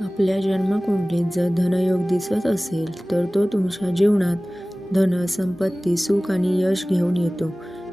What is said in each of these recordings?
आपल्या जन्मकुंडलीत जर धनयोग दिसत असेल तर तो तुमच्या जीवनात धन संपत्ती सुख आणि यश घेऊन येतो.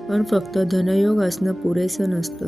पण फक्त धनयोग असणं पुरेसं नसतं.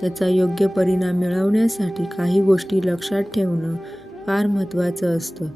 त्याचा योग्य परिणाम मिळवण्यासाठी काही गोष्टी लक्षात ठेवणं फार महत्त्वाचं असतं.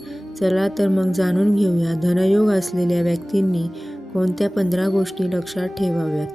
चला तर मग जाणून घेऊया धनयोग असलेल्या व्यक्तींनी कोणत्या पंधरा गोष्टी लक्षात ठेवाव्यात.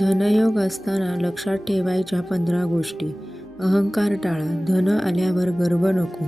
धनयोग असताना लक्षात ठेवायच्या पंधरा गोष्टी. अहंकार टाळा धन आल्यावर गर्व नको.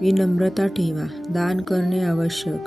विनम्रता ठेवा दान करणे आवश्यक.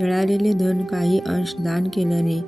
मिळालेले धन काही अंश दान केल्याने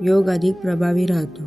योग अधिक प्रभावी राहतो.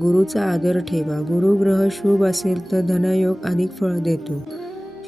गुरुचा आदर ठेवा गुरुग्रह शुभ असेल तर धनयोग अधिक फळ देतो.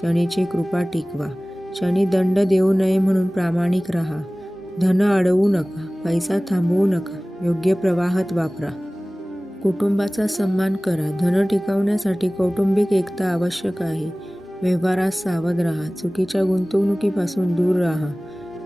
शनीची कृपा टिकवा. शनी दंड देऊ नये म्हणून प्रामाणिक राहा. धन अडवू नका पैसा थांबवू नका योग्य प्रवाहात वापरा. कुटुंबाचा सन्मान करा. धन टिकवण्यासाठी कौटुंबिक एकता आवश्यक आहे. व्यवहारात सावध राहा. चुकीच्या गुंतवणुकीपासून दूर राहा.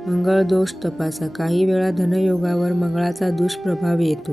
मंगळ दोष तपासा. काही वेळा धनयोगावर मंगळाचा दुष्प्रभाव येतो.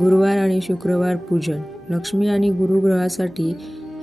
गुरुवार आणि शुक्रवार पूजन. लक्ष्मी आणि गुरुग्रहासाठी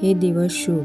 हे दिवस शुभ.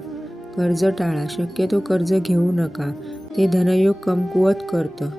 कर्ज टाळा. शक्यतो कर्ज घेऊ नका. ते धनयोग कमकुवत करतं.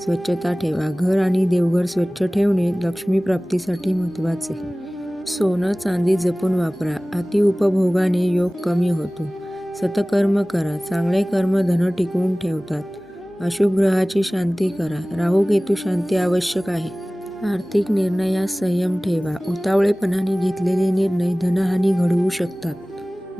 स्वच्छता ठेवा. घर आणि देवघर स्वच्छ ठेवणे लक्ष्मी प्राप्तीसाठी महत्त्वाचे. सोनं चांदी जपून वापरा. अति उपभोगाने योग कमी होतो. सतकर्म करा. चांगले कर्म धन टिकवून ठेवतात. अशुभ ग्रहाची शांती करा. राहू केतू शांती आवश्यक आहे. आर्थिक निर्णयात संयम ठेवा. उतावळेपणाने घेतलेले निर्णय धनहानी घडवू शकतात.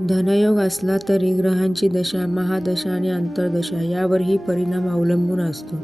धनयोग असला तरी ग्रहांची दशा महादशा आणि अंतर्दशा यावरही परिणाम अवलंबून असतो.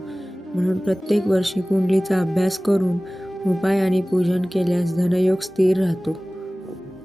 म्हणून प्रत्येक वर्षी कुंडलीचा अभ्यास करून उपाय आणि पूजन केल्यास धनयोग स्थिर राहतो.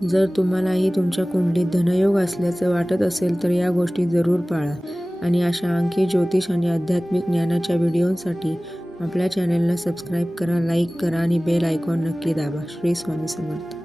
जर तुम्हालाही तुमच्या कुंडीत धनयोग असल्याचं वाटत असेल तर या गोष्टी जरूर पाळा आणि अशा आणखी ज्योतिष आणि आध्यात्मिक ज्ञानाच्या व्हिडिओसाठी आपल्या चॅनलला सबस्क्राईब करा लाईक करा आणि बेल आयकॉन नक्की दाबा. श्री स्वामी समर्थ.